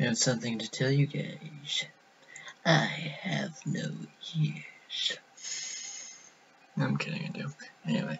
I have something to tell you guys. I have no ears. I'm kidding, I do. Anyway,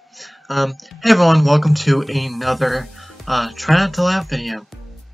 um, hey everyone, welcome to another, uh, Try Not to Laugh video.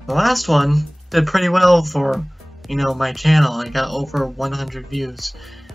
The last one did pretty well for, you know, my channel. I got over 100 views,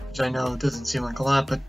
which I know doesn't seem like a lot, but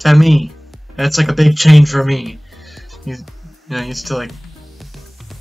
to me, that's like a big change for me. You, you know, used to like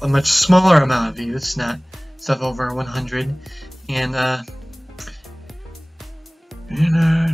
a much smaller amount of views, not stuff over 100, and uh, and uh,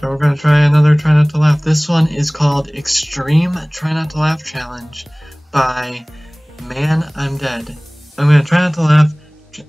so we're gonna try another Try Not to Laugh. This one is called Extreme Try Not to Laugh Challenge by Man I'm Dead. I'm gonna try not to laugh.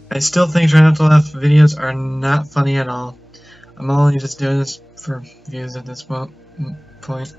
I still think Try Not to Laugh videos are not funny at all. I'm only just doing this for views at this point,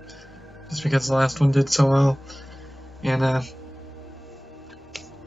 just because the last one did so well, and uh,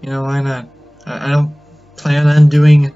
you know why not? I, don't plan on doing,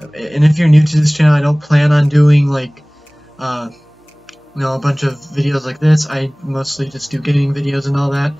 and if you're new to this channel, I don't plan on doing like, uh, you know, a bunch of videos like this. I mostly just do gaming videos and all that.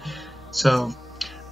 So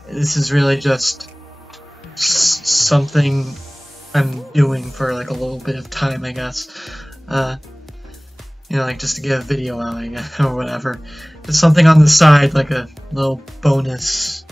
this is really just something I'm doing for like a little bit of time, I guess. Uh, you know, like just to get a video out, I guess, or whatever. Just something on the side, like a little bonus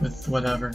with whatever.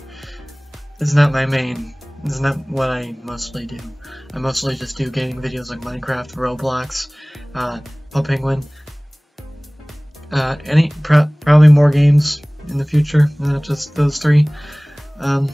It's not my main. It's not what I mostly do. I mostly just do gaming videos like Minecraft, Roblox, uh, Pop Penguin. Uh, any pro probably more games in the future, not just those three. Um,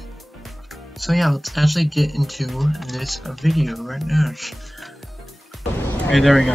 so yeah, let's actually get into this video right now. Hey, there we go.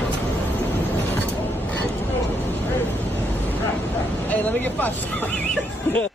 Hey, let me get five.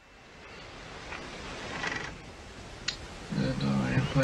Why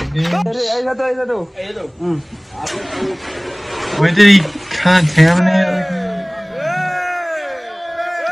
did he contaminate?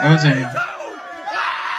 I was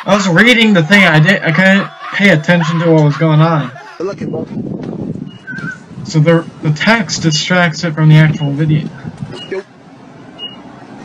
I was reading the thing. I did. I couldn't pay attention to what was going on. So the the text distracts it from the actual video.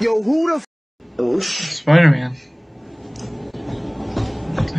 Yo, who the? Spider-Man.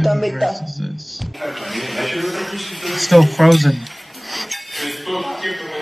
What is this? It's still frozen.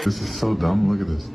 This is so dumb. Look at this.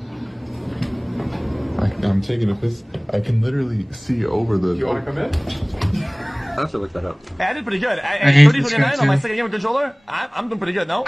I, I'm taking a piss. I can literally see over the. You want to come in? I have to look that up. Hey, I did pretty good. I, I hate this guy on my second game with controller. I, I'm doing pretty good, no?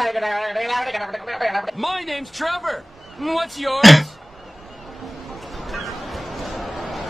My name's Trevor. What's yours?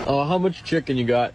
Oh, how much chicken you got?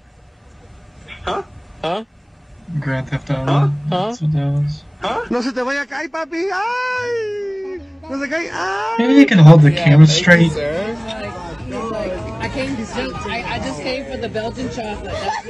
Grand Theft Auto. That's what that was. No se te vaya a caer, papi. Ay. No se cae. Ay. Maybe they can hold the camera straight. I came to see. I, I just came for the Belgian chocolate. That's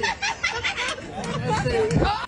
it. That's it.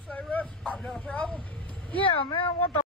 Yeah, man, what the?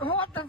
What the?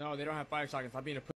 no, they don't have fire sockets. Stop being a.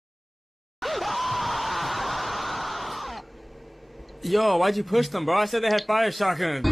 Yo, why'd you push them, bro? I said they had fire shotguns. I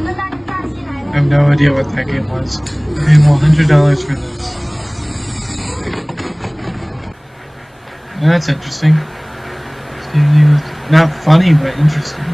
have no idea what that game was. I paid $100 for this. That's interesting. Not funny, but interesting.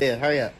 Yeah, hurry up.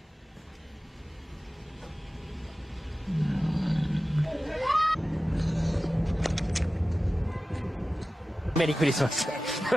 Merry Christmas.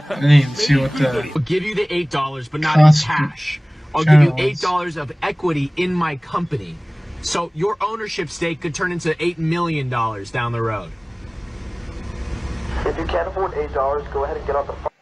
I didn't see what the I'll give you the eight dollars, but not in cash. I'll give you eight dollars of equity in my company. So your ownership stake could turn into eight million dollars down the road. If you can't afford eight dollars, go ahead and get off the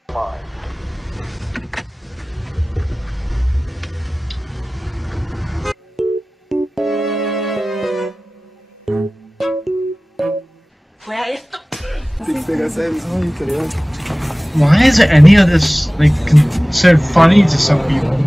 Why is any of this like considered funny to some people?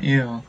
Yeah.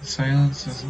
Silence is.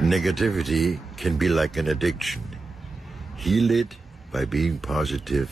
Negativity can be like an addiction. Heal it by being positive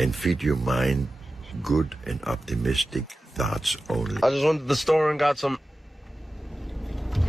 and feed your mind good and optimistic thoughts only. I just went to the store and got some.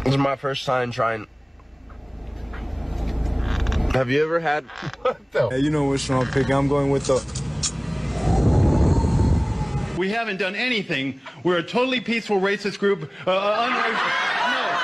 This is my first time trying. Have you ever had? what the? Hey, you know which one I'm picking. I'm going with the. We haven't done anything. We're a totally peaceful racist group. Uh, uh, unracist.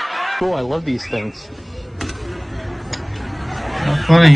Cool, I love these things. Not funny.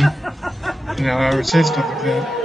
You know, I would say stuff like that.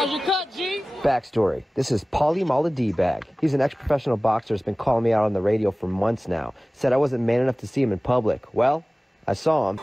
How's your cut, G? Backstory. This is Paulie Mala D-Bag. He's an ex-professional boxer who's been calling me out on the radio for months now. Said I wasn't man enough to see him in public. Well, I saw him.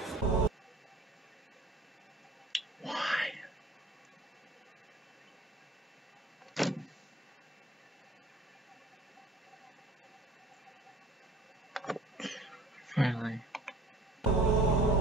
Finally.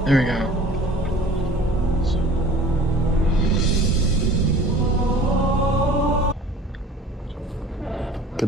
There we go.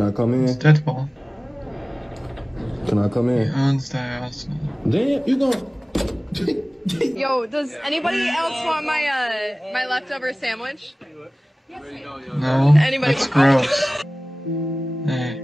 I come It's in? Deadpool. Can I come He in? owns the house. Damn, you going Yo, does anybody else want my uh my leftover sandwich? No, Anybody- that's gross. Hey.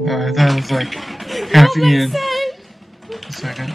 Oh, I thought it was like half eaten. A second.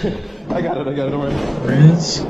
I got it, I got it, don't worry. Riz?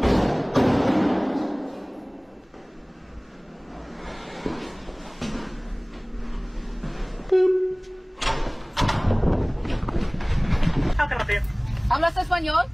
¿Hablas español?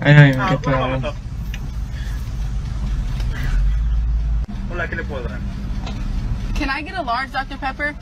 I don't even get that. Hola, ¿qué le puedo dar? Can I get a large Dr. Pepper?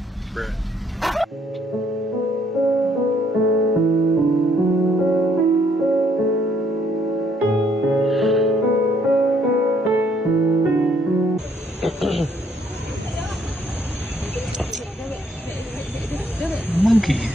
Monkey.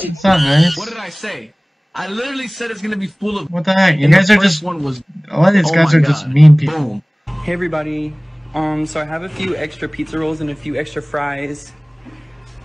It's not nice. What did I say? I literally said it's gonna be full of. What the heck? You guys are just. one was. A lot of these Oh guys my are just mean people. Boom. Hey everybody. Um, so I have a few extra pizza rolls and a few extra fries.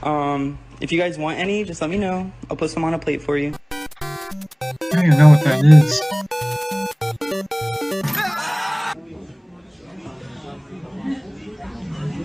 Um, if you guys want any, just let me know. I'll put some on a plate for you. I don't even know what that is.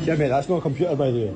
Yeah, man, that's not a computer, by the way.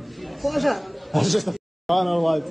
What is that? That's just a banner, lad.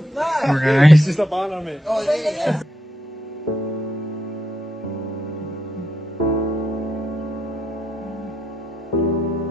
Poor guy. It's just a banner, mate.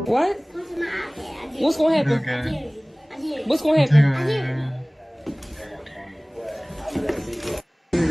What? What's gonna happen? Okay. What's gonna happen?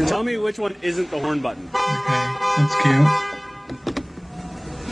Tell me which one isn't the horn button. Okay, That's cute.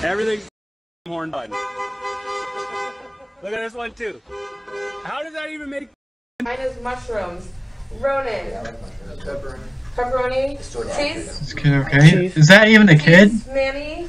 Everything's horn button. Look at this one too. How does that even make? Mine is mushrooms. Ronan. Pepperoni. Cheese. This kid okay? Is that even a kid? Manny.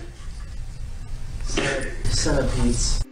Centipedes.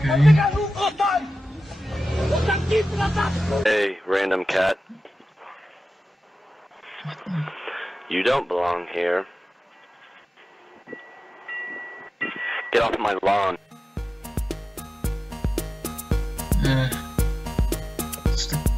Okay. Hey, random cat. You don't belong here. Get off my lawn.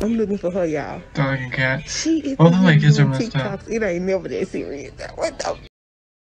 I'm looking for her, y'all. dog and cat. She is Both of my kids are doing messed up. TikToks. It ain't never that serious. What the?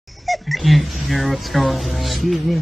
I can't hear what's going on. Excuse me.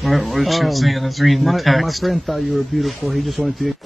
What, what she Um, was saying, I was reading my, the text. My friend thought you were beautiful. He just wanted to get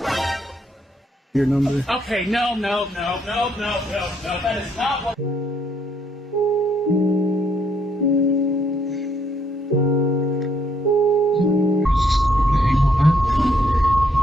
your number. Okay, no, no, no, no, no, no, no. That is not what.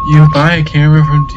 You buy a camera from T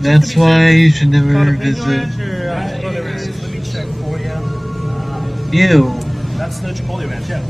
That's why you should never visit. ranch or, uh, Let me check for you. Ew. That's the Chipotle ranch, yeah.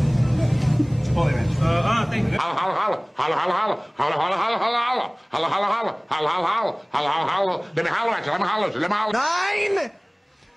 Chipotle ranch. Uh, uh, thank you. Holla, holla, holla, holla, holla, holla, holla, holla, holla, holla, holla, holla, holla, holla, holla, holla, holla, holla, holla. Let me holler at you. Let me holler at you. Let me holler. Nine.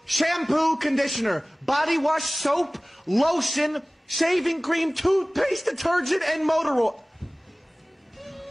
Shampoo, conditioner, body wash, soap, lotion, shaving cream, toothpaste, detergent, and motor oil.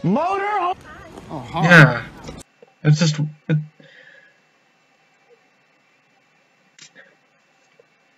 Motor oil. Oh, Yeah. It's just. It,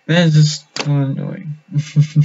that is just annoying.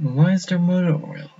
Why is there motor oil?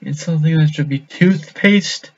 It's something that should be toothpaste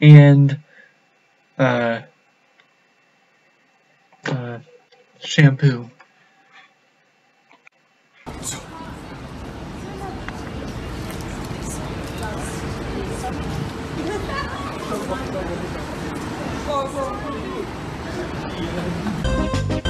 and uh, uh, shampoo.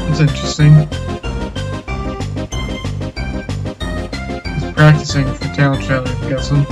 It's interesting. He's practicing for talent show, I'm guessing.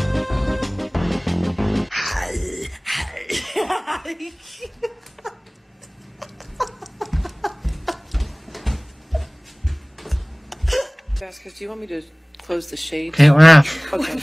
Vasquez, do you want me to close the shade? Can't laugh. Okay.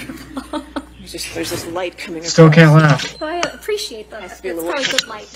Just there's this light coming Still across. can't laugh. So I appreciate that. It's be a little- good light.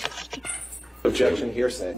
Objection, hearsay.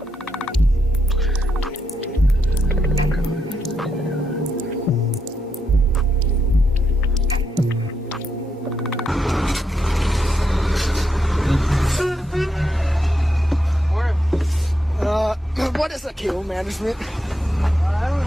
Uh, what is a kill management? I don't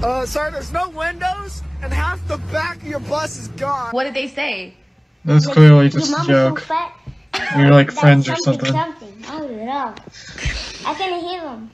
know. Uh, sir, there's no windows, and half the back of your bus is gone. What did they say? That's clearly just a joke. You're like friends or something. Something. I don't know. I can hear them.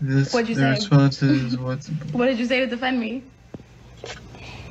This, What'd you the say? response is what's What did you say to defend me?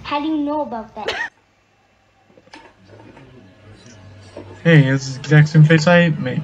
How do you know about that? Hey, it's the exact same face I make.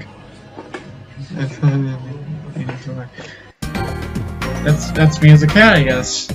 That's that's me as a cat, I guess.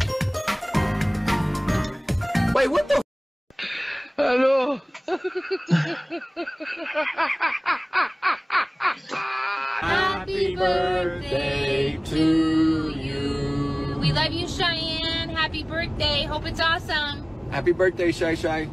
Happy birthday to you. We love you, Cheyenne. Happy birthday. Hope it's awesome. Happy birthday, Shy Shy.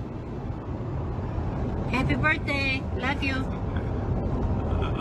Happy birthday. Love you.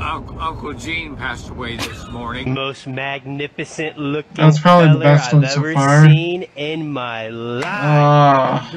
Uncle, Uncle Gene passed away this morning. Most magnificent looking That's probably the feller best I've one so ever far. seen in my life. Ah.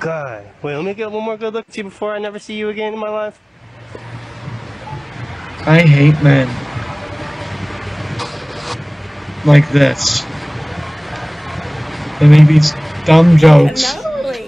God. Wait, let me get one more good look at you before I never see you again in my life. I hate men. Like this. They make these dumb jokes.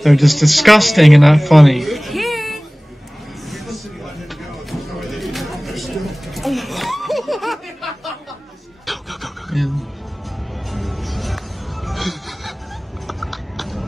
They're just disgusting and not funny.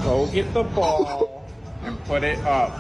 Go get the ball and put it up.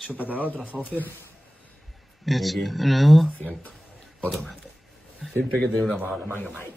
Chúpate otra, socio. It's, you know, Siento. Otro más. Siempre que tener una baja la manga, Mike.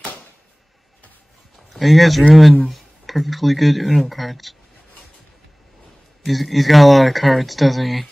you guys ruin perfectly good Uno cards. He's, he's got a lot of cards, doesn't he?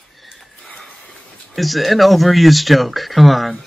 It's an overused joke, come on.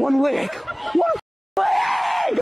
One leg.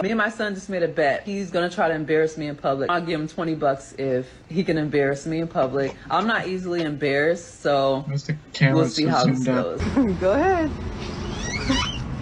One leg. Me and my son just made a bet. He's gonna try to embarrass me in public. I'll give him 20 bucks if he can embarrass me in public. I'm not easily embarrassed, so camera we'll see so how this zoomed out? goes. Go ahead.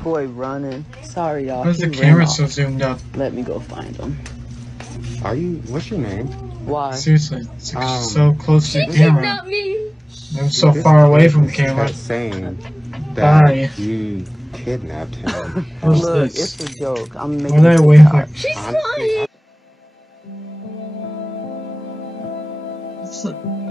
Boy running. Sorry, y'all. Why's the He ran camera so zoomed up? Let me go find him. Are you, what's your name? Why? Seriously, it's like Um, so close to the camera. me. I'm so far away from the camera. That's saying Bye. that you kidnapped him. What's Look, this? it's a joke. I'm making did I it wait TikTok. for- She's Honestly, flying.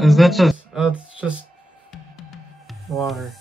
Is that just? Oh, it's just water.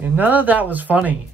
And none of that was funny.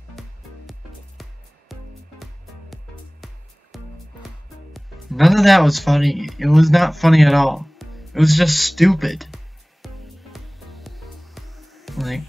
None of that was funny. It was not funny at all. It was just stupid. Like,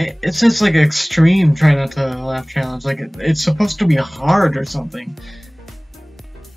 it, just like extreme try not to laugh challenge. Like it, it's supposed to be hard or something.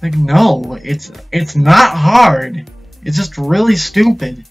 Like no, it's it's not hard. It's just really stupid.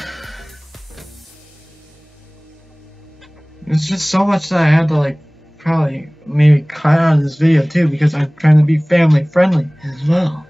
It's just so much that I had to like probably maybe cut out of this video too because I'm trying to be family friendly as well.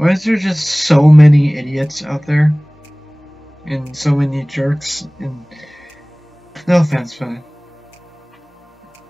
Why is there just so many idiots out there? And so many jerks and no offense, but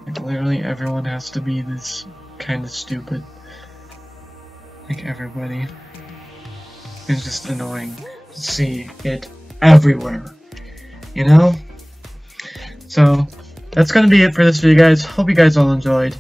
like literally everyone has to be this kind of stupid. Like everybody. It's just annoying to see it everywhere. You know? So that's gonna be it for this video guys. Hope you guys all enjoyed.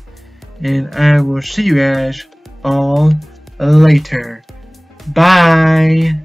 And I will see you guys all later. Bye!